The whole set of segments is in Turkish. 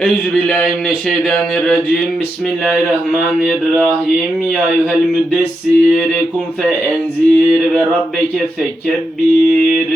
Euzubillahimineşşeytanirracim. Bismillahirrahmanirrahim. Ya eyyuhel müddessir kum fe enzir ve rabbeke fekebbir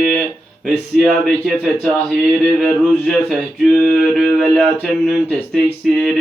ve siyabeke fetahhir ve ruzce fehcür ve la temnun testeksir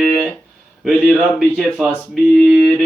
ve li rabbike fasbir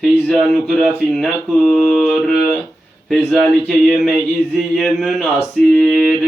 feyza nukra fin nakur fezalike yeme izi yemün asir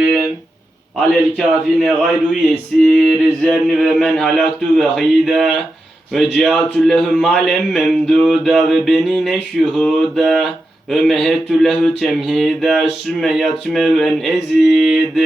alel kafine gayru yesir zerni ve men halaktu ve hida ve cealtu lehu malen memduda ve benine şuhuda. Ve mehettu lehu temhida sümme yatmehu en ezid.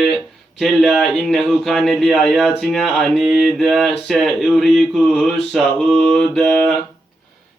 Kella innehu kane li ayatina anida se'urikuhu sauda.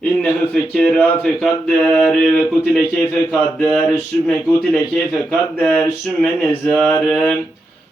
İnnehu fekera fekadder ve kutile keyfe kadder sümme kutile keyfe kadder sümme nezar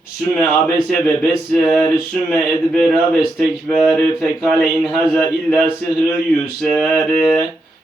sümme abese ve beser sümme edbera ve stekber fekale in haza illa sihrü yüser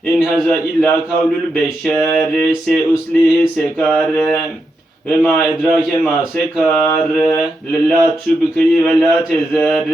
in haza illa kavlül beşer se uslihi sekar ve ma edrake ma sekar la tübkı ve la tezer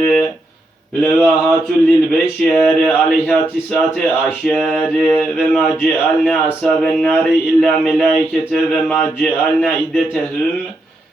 Levahatul lil beşer aleyha tisate aşer ve ma cealna asaben nari illa melaikete ve ma cealna iddetehum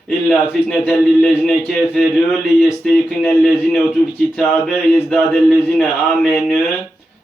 illa fitneten lillezine keferu li yesteykinellezine utul kitabe yezdadellezine amenü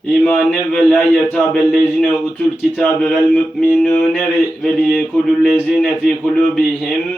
imanen ve la yertabellezine utul kitabe vel müminune ve liyekulullezine fi kulubihim.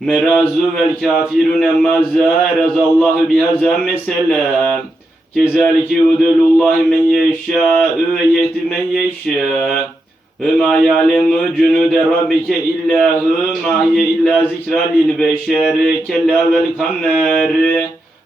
Merazu vel kafirune mazza razallahu bihaza mesela kezalike udelullahi men yeşâ ve yehdi men yeşâ ve ma ya'lemu cunude rabbike illa hu ma hiye illa zikra lil beşer kella vel kamer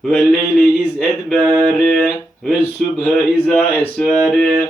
ve leyli iz edber ve subhe iza esver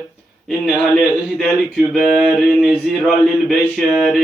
inneha le ihdel küber neziran lil beşer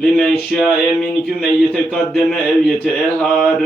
limen şa'e minküm en yetekaddeme ev yetehar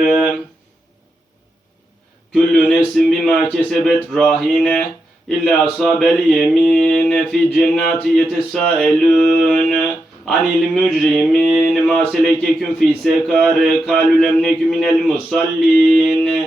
Kullu nefsin bima kesebet rahine illa ashabel yemin fi cennati yetesaelun. Anil mücrimin ma selekeküm fi sekar kalu lem nekü minel musallin.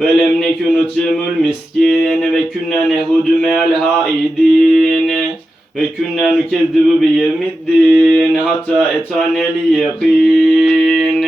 Ve lem nekü nutimul miskin ve künne nehudu me'al haidin. Ve künne nükezzibu bi yevmiddin hatta etanel yakin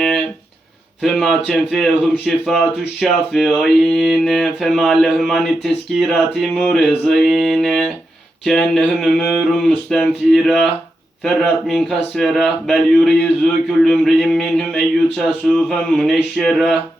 فما تنفعهم شفاعة الشافعين فما لهم عن التذكيرات مرزين كأنهم أمور مستنفرة فرت من كسرة بل يريد كل امرئ منهم أن يؤتى صحفا منشرة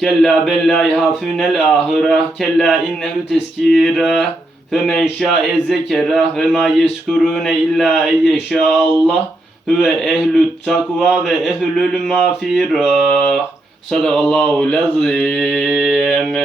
كلا بل لا يخافون الآخرة كلا إنه تذكيرة فمن شاء ذكره وما يذكرون إلا أن يشاء الله Hüve ehlü takva ve ehlül mağfirah. Sadakallahu lazim.